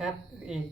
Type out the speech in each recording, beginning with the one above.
ครับอีก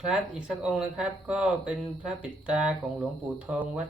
ครับอีกสักองค์นะครับ ก็เป็นพระปิดตาของหลวงปู่ทองวัด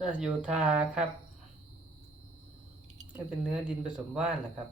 ราชโยธาครับนี่เป็นเนื้อดินผสมว่านแหละครับ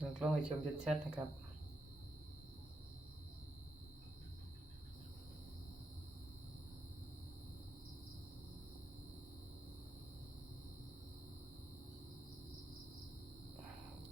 ลองกล้องให้ชมชัดๆนะครับ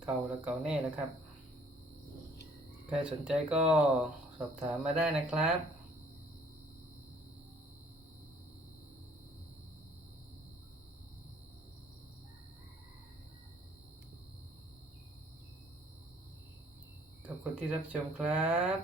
เก่าแล้วเก่าแน่นะครับ ใครสนใจก็สอบถามมาได้นะครับขอบคุณที่รับชมครับ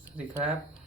สวัสดีครับ